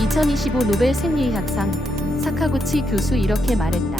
2025 노벨 생리학상 사카구치 교수 이렇게 말했다.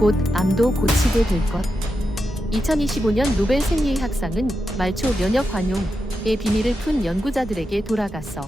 곧 암도 고치게 될 것. 2025년 노벨 생리학상은 말초 면역 관용의 비밀을 푼 연구자들에게 돌아갔어.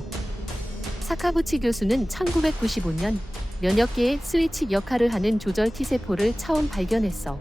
사카구치 교수는 1995년 면역계의 스위치 역할을 하는 조절 T세포를 처음 발견했어.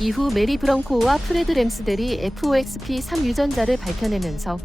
이후 메리 브런코와 프레드 램스델이 FOXP3 유전자를 밝혀내면서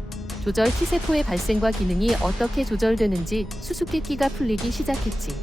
조절 T세포의 발생과 기능이 어떻게 조절되는지 수수께끼가 풀리기 시작했지.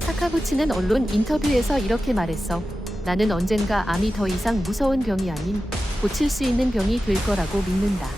사카구치는 언론 인터뷰에서 이렇게 말했어. 나는 언젠가 암이 더 이상 무서운 병이 아닌 고칠 수 있는 병이 될 거라고 믿는다.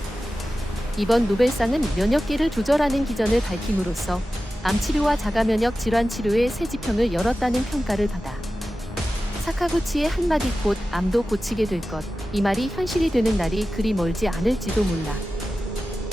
이번 노벨상은 면역계를 조절하는 기전을 밝힘으로써 암 치료와 자가 면역 질환 치료의 새 지평을 열었다는 평가를 받아. 사카구치의 한마디 곧 암도 고치게 될 것. 이 말이 현실이 되는 날이 그리 멀지 않을지도 몰라.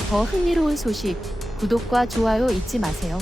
더 흥미로운 소식, 구독과 좋아요 잊지 마세요.